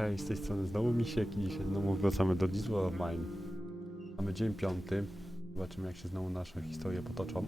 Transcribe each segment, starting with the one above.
Hej, z tej strony znowu Misiek i dzisiaj znowu wracamy do Diesel of Mine. Mamy dzień piąty. Zobaczymy jak się znowu nasze historie potoczą.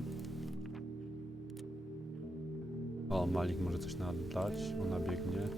O, Malik może coś nadać, ona biegnie,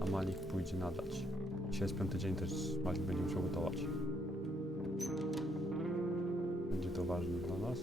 a Malik pójdzie nadać. Dzisiaj jest piąty dzień, też Malik będzie musiał gotować. Będzie to ważne dla nas.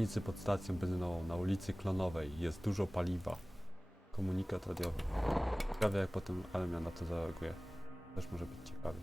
Piwnicy pod stacją benzynową na ulicy Klonowej jest dużo paliwa. Komunikat radiowy. Ciekawe jak potem Alemia na to zareaguje. Też może być ciekawy.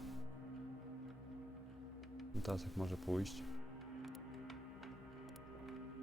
I teraz jak może pójść?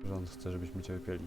Rząd chce, żebyśmy cierpieli.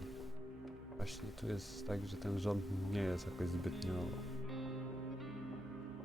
Właśnie tu jest tak, że ten rząd nie jest jakoś zbytnio...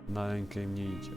Na rękę im nie idzie.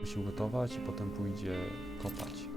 Musi ugotować i potem pójdzie kopać.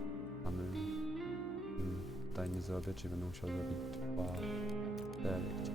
Mamy mm, tutaj nie zrobię, czyli będę musiał zrobić dwa gdzieś.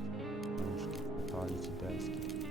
książki, wypalić i deski.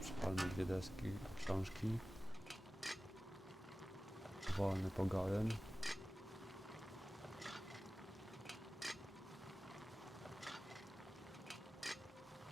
Przypalmy dwie deski, książki. Wolny pogarem.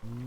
No.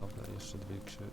Dobra, jeszcze dwie krzy...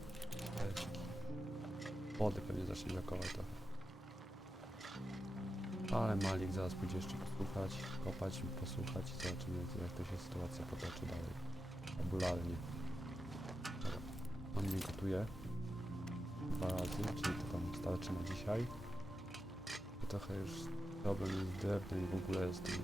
Wody pewnie zacznie brakować trochę. Ale Malik zaraz pójdzie jeszcze posłuchać, kopać, posłuchać i zobaczymy jak to się sytuacja potoczy dalej. Fabularnie. On mnie gotuje. Dwa razy, czyli to tam starczy na dzisiaj. To trochę już problem jest z drewnem i w ogóle jest tym,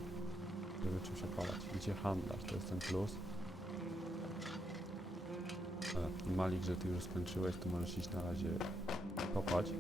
żeby czymś opalać. Idzie handlarz, to jest ten plus. Malik, że ty już skończyłeś, to możesz iść na razie kopać.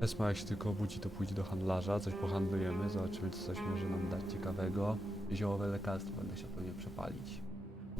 Esma jak się tylko obudzi, to pójdzie do handlarza, coś pohandlujemy, zobaczymy, czy coś może nam dać ciekawego. Ziołowe lekarstwo będę się pewnie przepalić.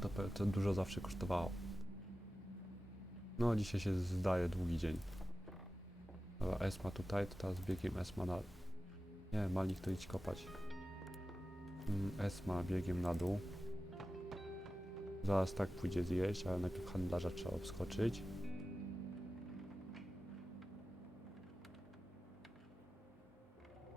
To, to dużo zawsze kosztowało. No, dzisiaj się zdaje długi dzień. Dobra, Esma tutaj, to teraz biegiem Esma na... Nie, Malik to idź kopać. Mm, Esma biegiem na dół. Zaraz tak pójdzie zjeść, ale najpierw handlarza trzeba obskoczyć.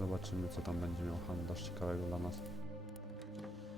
Zobaczymy, co tam będzie miał handlarz ciekawego dla nas.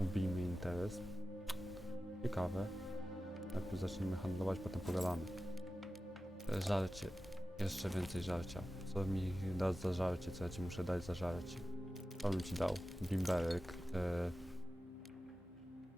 Ubijmy interes. Ciekawe. Najpierw zacznijmy handlować, potem pogadamy. Żarcie. Jeszcze więcej żarcia. Co mi dasz za żarcie? Co ja ci muszę dać za żarcie? Co bym ci dał? Bimberek.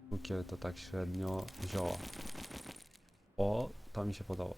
Cukier to tak średnio. Zioła. O, to mi się podoba.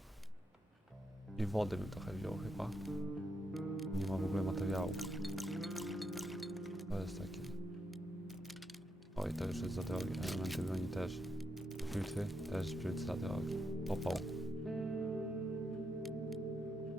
I wody bym trochę wziął chyba. Nie ma w ogóle materiału. To jest takie. Oj, to już jest za drogie. Elementy broni też. Filtry też filtry za drogie. Opał.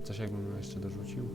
Coś jakbym jeszcze dorzucił?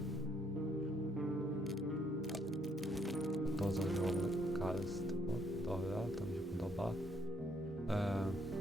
To zażołowe lekarstwo. Dobra, to mi się podoba. Eee.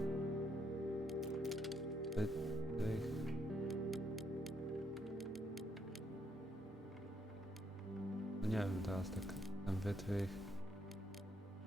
No nie wiem, teraz tak ten wytrych.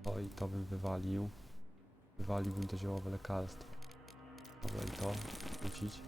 To i to bym wywalił. Wywaliłbym to ziołowe lekarstwo. Dobra, i to wrócić.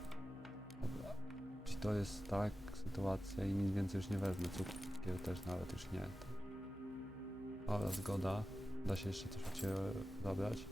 Dobra. Czy to jest tak sytuacja i nic więcej już nie wezmę. Cukier też nawet już nie. Dobra, zgoda. Da się jeszcze coś od Ciebie zabrać.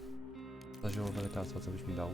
Za ziołowe lekarstwo, co byś mi dał?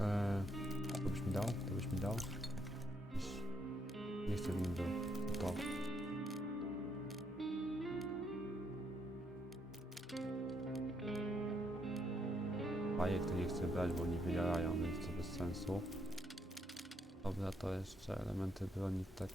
Eee, to byś mi dał? To byś mi dał? Nie chcę w nim był. To. Chcę brać, bo oni wyjarają, więc to bez sensu. Dobra, to jeszcze elementy broni tak...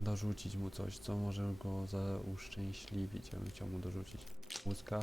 Dorzucić mu coś, co może go za uszczęśliwić. Ja bym chciał mu dorzucić łuska.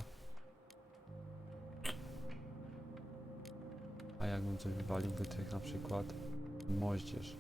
A jakbym coś wywalił, wytrych na przykład moździerz.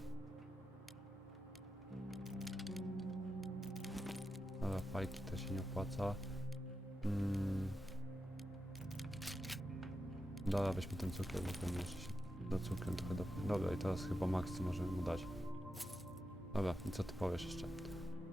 Dobra, fajki to się nie opłaca. Mm. Dobra, weźmy ten cukier, bo pewnie jeszcze się do cukru trochę do... Dobra, i teraz chyba Maxi możemy mu dać. Dobra, i co ty powiesz jeszcze?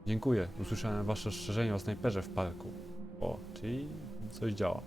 Dziękuję, usłyszałem wasze ostrzeżenie o snajperze w parku. O, czyli coś działa.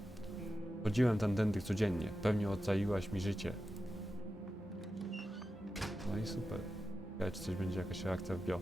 Chodziłem tędy codziennie. Pewnie ocaliłaś mi życie. No i super. Ciekawe, czy coś będzie jakaś reakcja w bio.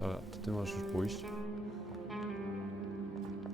Dobra, to ty możesz już pójść.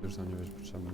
Już nam nie będziesz potrzebny.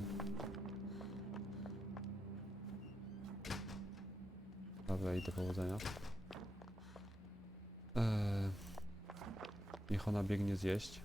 Dobra, i do powodzenia. Eee, niech ona biegnie zjeść.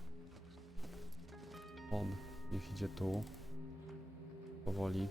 On niech idzie tu. Powoli.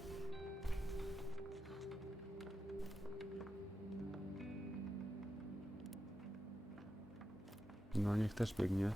No niech też biegnie.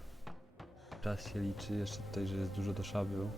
Czas się liczy, jeszcze tutaj, że jest dużo do szablu.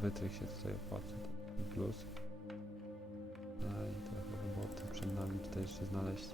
Wytrych się tutaj opłaca. Plus. No i trochę roboty przed nami tutaj jeszcze znaleźć.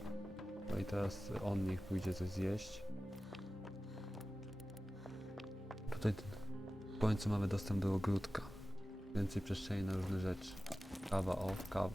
No i teraz on niech pójdzie coś zjeść. Tutaj ten- w końcu mamy dostęp do ogródka. Więcej przestrzeni na różne rzeczy. Kawa, o, kawa.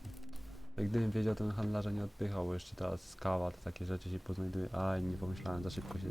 Gdybym wiedział, bym handlarza nie odpychał, jeszcze teraz kawa, to takie rzeczy się poznajduje. Aj, nie pomyślałem, za szybko się...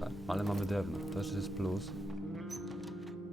Tak, ale mamy drewno, to jeszcze jest plus.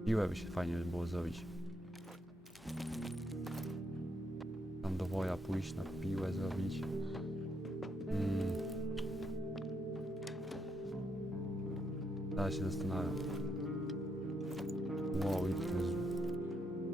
Piłę by się fajnie było zrobić. Tam do woja pójść, na piłę zrobić. Mm. Teraz się zastanawiam. Wow, jest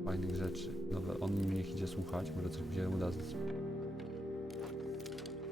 fajnych rzeczy. Dobra, on mi niech idzie słuchać, może coś mi się uda. z-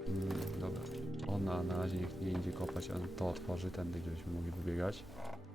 Mm, dobra. Ona na razie niech nie idzie kopać, a to otworzy tędy, gdzie byśmy mogli wybiegać.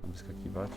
Tam wyskakiwać.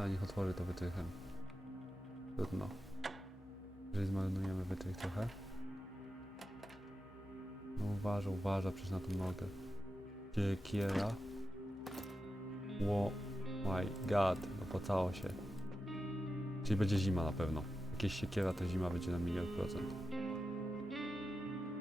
A, niech otworzy to wytrychem. Trudno. Jeżeli zmarnujemy wytrych trochę. No uważa, uważa przecież na tą nogę. Siekiera. Ło my god, no pocało się. Czyli będzie zima na pewno. Jakieś siekiera, to zima będzie na milion procent.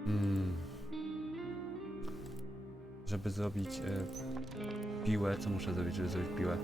Mm. Żeby zrobić e, piłę, co muszę zrobić, żeby zrobić piłę?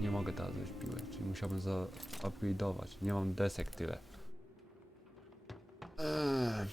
Nie mogę teraz zrobić piłę, czyli musiałbym za upgrade'ować. Nie mam desek tyle. Eee.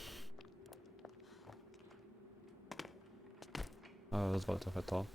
A, rozwal trochę to.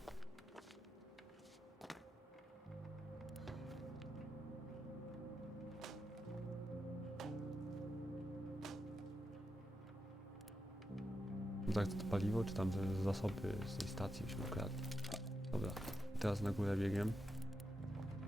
Tak, to paliwo, czy tam zasoby z tej stacji byśmy ukradli. Dobra, teraz na górę biegiem.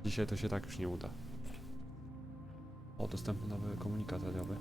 Dzisiaj to się tak już nie uda. O, dostępny nowy komunikat radiowy.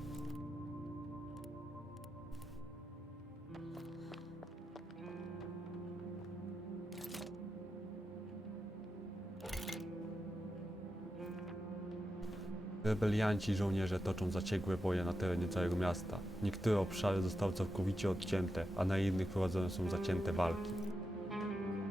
Rebelianci żołnierze toczą zaciekłe boje na terenie całego miasta. Niektóre obszary zostały całkowicie odcięte, a na innych prowadzone są zacięte walki.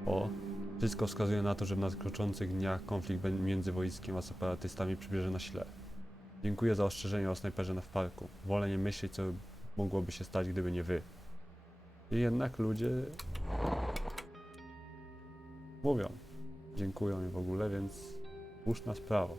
O, wszystko wskazuje na to, że w nadkroczących dniach konflikt między wojskiem a separatystami przybierze na sile. Dziękuję za ostrzeżenie o snajperze na w parku. Wolę nie myśleć, co mogłoby się stać, gdyby nie wy. I jednak ludzie mówią, dziękują mi w ogóle, więc słuszna sprawa.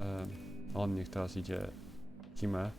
Em, on niech teraz idzie Kimę.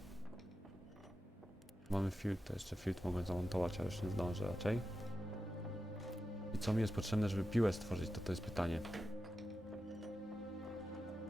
Mamy filtr, jeszcze filtr mogę zamontować, ale już nie zdążę raczej. I co mi jest potrzebne, żeby piłę stworzyć, to to jest pytanie.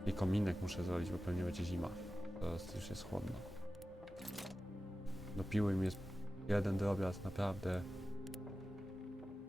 I kominek muszę zrobić, bo pewnie będzie zima. Teraz już jest chłodno. Do piły mi jest jeden drobiazg, naprawdę.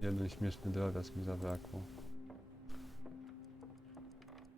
Jeden śmieszny drobiazg mi zabrakło.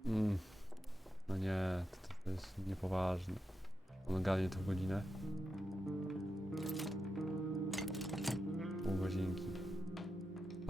Mm. No nie, to, to jest niepoważne. On ogarnie to w godzinę. Pół godzinki.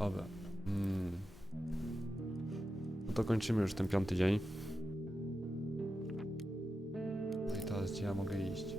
Dobra. Mm. No to kończymy już ten piąty dzień. No i teraz gdzie ja mogę iść?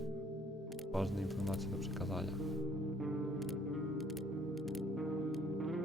Ważne informacje do przekazania.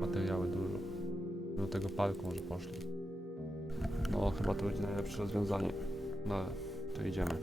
Materiały dużo. Do tego parku może poszli. No, chyba to będzie najlepsze rozwiązanie. No, to idziemy.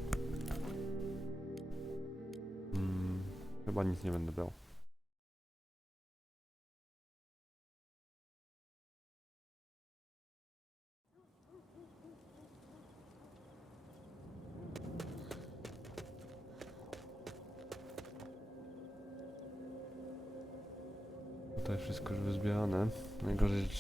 Mm, chyba nic nie będę brał.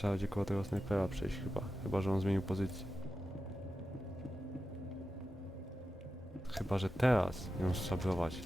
Trzeba będzie koło tego snajpera przejść chyba. Chyba, że on zmienił pozycję. Chyba, że teraz ją szabrować.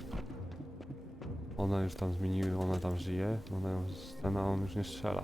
Ona już tam zmieniła, ona tam żyje, ona ją scena, a on już nie strzela.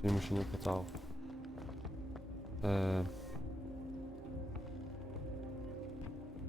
Czyli mu się nie opłacało. Eee,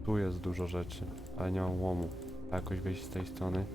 tu jest dużo rzeczy, ale nie mam łomu. A jakoś wyjść z tej strony?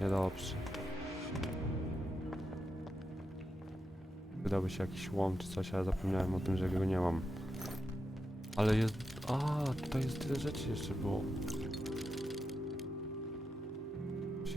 Niedobrze. Wydałby się jakiś łom czy coś, ale zapomniałem o tym, że go nie mam. Ale jest... A, tutaj jest tyle rzeczy jeszcze było.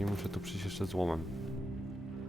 Czyli muszę tu przyjść jeszcze z łomem.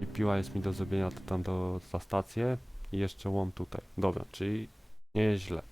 I piła jest mi do zrobienia to tam do, za stację i jeszcze łom tutaj. Dobra, czyli nie jest źle.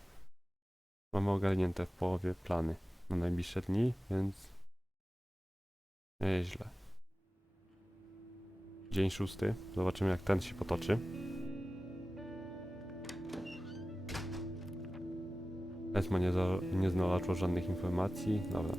Mamy ogarnięte w połowie plany na najbliższe dni, więc nie jest źle. Dzień szósty. Zobaczymy jak ten się potoczy. Esma nie, nie znalazła żadnych informacji. Dobra.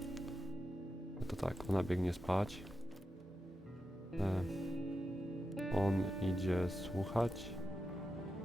No to tak, ona biegnie spać. E, on idzie słuchać.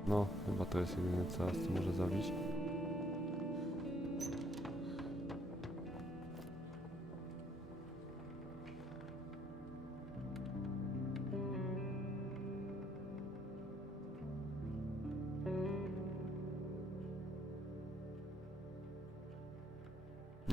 No, chyba to jest jedyne co nas może zabić.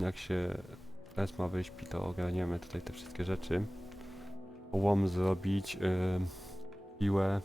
Jak się Esma wyśpi, to ogarniemy tutaj te wszystkie rzeczy. Łom zrobić, yy, piłę.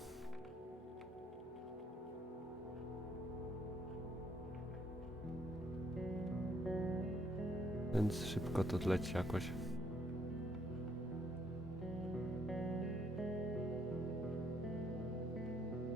Więc szybko to leci jakoś.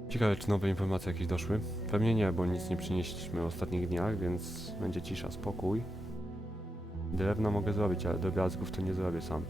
Ciekawe, czy nowe informacje jakieś doszły. Pewnie nie, bo nic nie przynieśliśmy w ostatnich dniach, więc będzie cisza, spokój. Drewno mogę zrobić, ale drobiazgów to nie zrobię sam.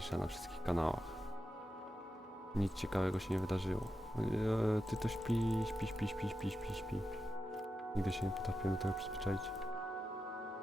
Cisza na wszystkich kanałach. Nic ciekawego się nie wydarzyło. Eee, ty to śpi, śpi, śpi, śpi, śpi, śpi, śpi. Nigdy się nie potrafiłem do tego przyzwyczaić.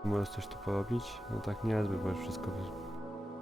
Możesz coś tu porobić? No tak niezbyt, bo już wszystko... wy-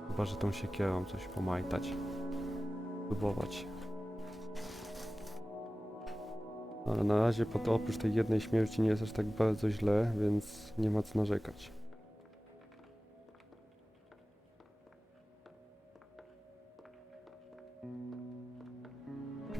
Chyba, że tą siekierą coś pomajtać. Próbować. Ale na razie pod, oprócz tej jednej śmierci nie jest aż tak bardzo źle, więc nie ma co narzekać.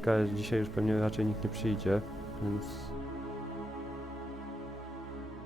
Że dzisiaj już pewnie raczej nikt nie przyjdzie, więc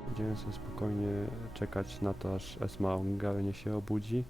będziemy sobie spokojnie czekać na to, aż Esma ogarnie się obudzi.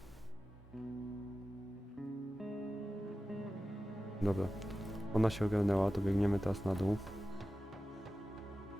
Dobra, ona się ogarnęła, to biegniemy teraz na dół.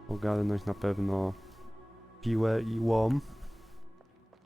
Ogarnąć na pewno piłę i łom.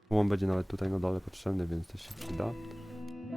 Łom będzie nawet tutaj na dole potrzebny, więc to się przyda.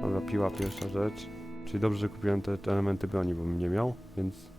Dobra, piła pierwsza rzecz. Czyli dobrze, że kupiłem te, elementy broni, bo bym nie miał, więc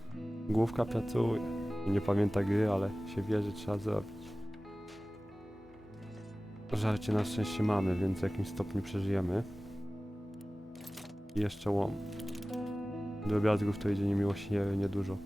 główka pracuje. Nie pamięta gry, ale się wie, że trzeba zrobić. Żarcie na szczęście mamy, więc w jakimś stopniu przeżyjemy. I jeszcze łom. Drobiazgów to idzie niemiłosiernie niedużo.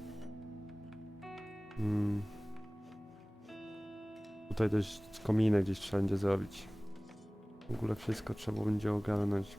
Mm. Tutaj też kominek gdzieś trzeba będzie zrobić. W ogóle wszystko trzeba będzie ogarnąć.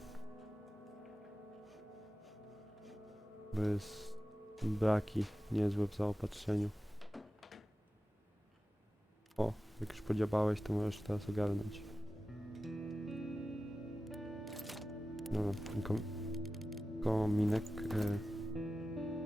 Bo jest braki niezłe w zaopatrzeniu. O, jak już podziałałeś, to możesz teraz ogarnąć. Ten kom kominek. E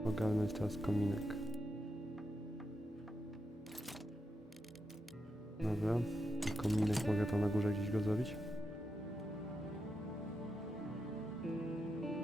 ogarnąć teraz kominek. Dobra, kominek mogę tam na górze gdzieś go zrobić.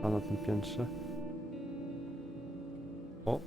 A na tym piętrze. O!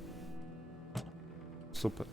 Super.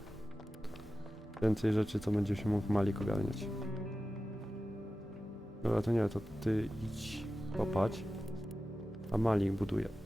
Więcej rzeczy, co będzie się mógł Malik ogarniać. Dobra, to nie, to ty idź kopać, a Malik buduje.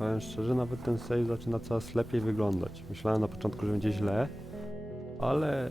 Powiem szczerze, nawet ten save zaczyna coraz lepiej wyglądać. Myślałem na początku, że będzie źle, ale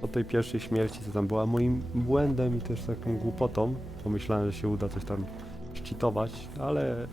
po tej pierwszej śmierci, co tam była moim błędem i też taką głupotą, pomyślałem, że się uda coś tam szczytować, ale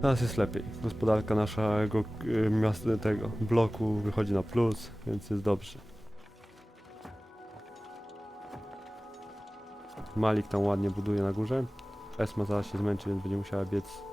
teraz jest lepiej. Gospodarka naszego y, miasta, tego bloku wychodzi na plus, więc jest dobrze. Malik tam ładnie buduje na górze. Esma zaraz się zmęczy, więc będzie musiała biec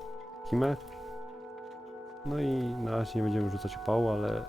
No i na razie nie będziemy rzucać opału, ale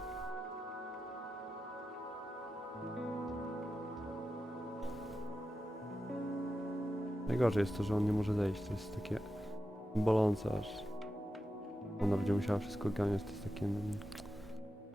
Najgorzej jest to, że on nie może zejść. To jest takie bolące aż. Ona będzie musiała wszystko ogarniać. To jest takie... mm,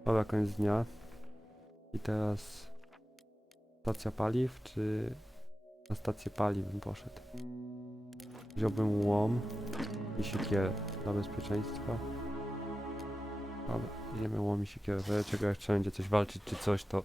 Dobra, koniec dnia. I teraz... Stacja paliw, czy... Na stację paliw bym poszedł. Wziąłbym łom i siekierę dla bezpieczeństwa. Ale idziemy łom i siekierę. Razie czego jak trzeba będzie coś walczyć czy coś, to...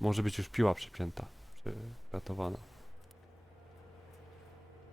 Może być już piła przypięta, czy ratowana.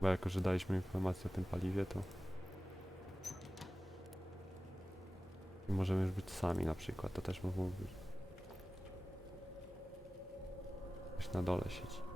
Bo jako, że daliśmy informację o tym paliwie, to... I możemy już być sami na przykład, to też mogło być. Ktoś na dole siedzi.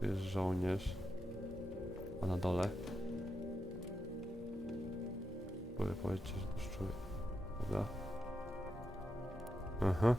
Tu jest żołnierz. A na dole? Próbuję powiedzieć, że to szczury. Dobra. Aha.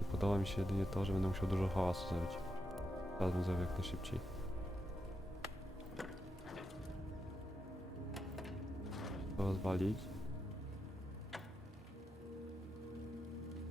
Nie podoba mi się jedynie to, że będę musiał dużo hałasu zrobić. Teraz bym zrobił jak najszybciej. To rozwalić.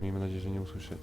Miejmy nadzieję, że nie usłyszy.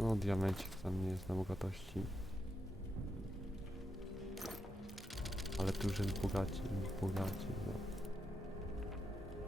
No, diamencik tam nie jest na bogatości. Ale tu jest bogaci, bogaci, no.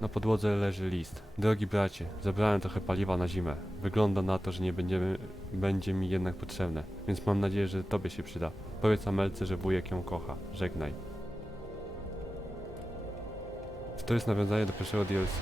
Na podłodze leży list. Drogi bracie, zebrałem trochę paliwa na zimę. Wygląda na to, że nie będziemy, będzie mi jednak potrzebne, więc mam nadzieję, że tobie się przyda. Powiedz Amelce, że wujek ją kocha. Żegnaj. Czy to jest nawiązanie do pierwszego DLC?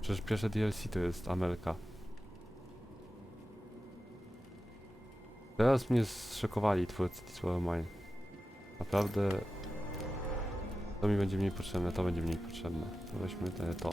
Przecież pierwsze DLC to jest Amelka. Teraz mnie zszokowali twórcy of Mine. Naprawdę to mi będzie mniej potrzebne, to będzie mniej potrzebne. To weźmy te, to.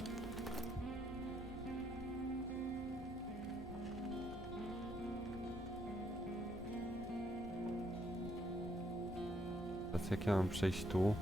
Teraz jak ja mam przejść tu?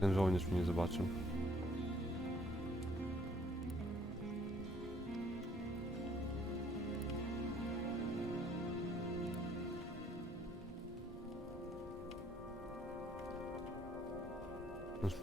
Ten żołnierz mnie zobaczył.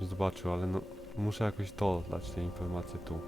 Mnie zobaczył, ale no muszę jakoś to dać te informacje tu.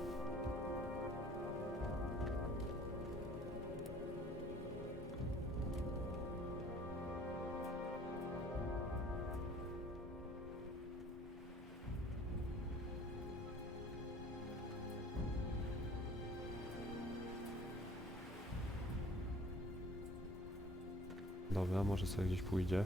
Dobra, może sobie gdzieś pójdzie.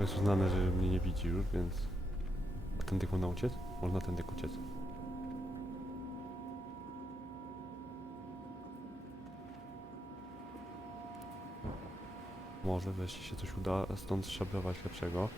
Jest uznane, że mnie nie widzi już, więc... A tędy można uciec? Można tędy uciec. Może wreszcie się coś uda stąd szabrować lepszego.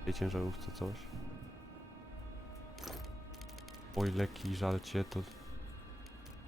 W tej ciężarówce coś. Oj, leki, żarcie, to...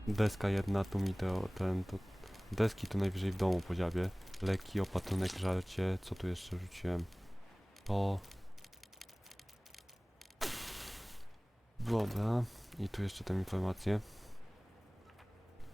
Deska jedna, tu mi to, ten, to... Deski to najwyżej w domu podziabię. Leki, opatrunek, żarcie. Co tu jeszcze rzuciłem? To... Dobra. I tu jeszcze tę informację.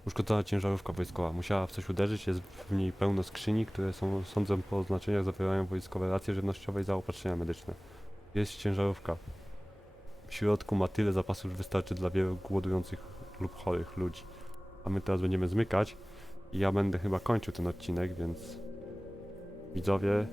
Uszkodzona ciężarówka wojskowa. Musiała w coś uderzyć. Jest w niej pełno skrzyni, które są, sądzę po oznaczeniach zawierają wojskowe racje żywnościowe i zaopatrzenia medyczne. Jest ciężarówka. W środku ma tyle zapasów, że wystarczy dla wielu głodujących lub chorych ludzi. A my teraz będziemy zmykać. Ja będę chyba kończył ten odcinek, więc widzowie,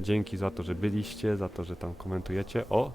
dzięki za to, że byliście, za to, że tam komentujecie. O!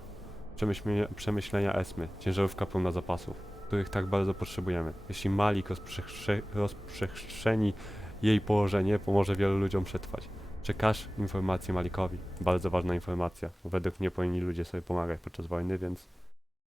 Przemyślenia, przemyślenia Esmy, ciężarówka pełna zapasów, których tak bardzo potrzebujemy. Jeśli Malik rozprzestrze- rozprzestrzeni jej położenie, pomoże wielu ludziom przetrwać. Przekaż informację Malikowi. Bardzo ważna informacja. Według mnie powinni ludzie sobie pomagać podczas wojny, więc...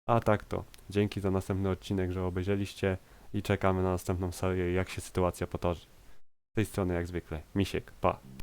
A tak to. Dzięki za następny odcinek, że obejrzeliście i czekamy na następną serię, jak się sytuacja potoczy. Z tej strony jak zwykle. Misiek, pa.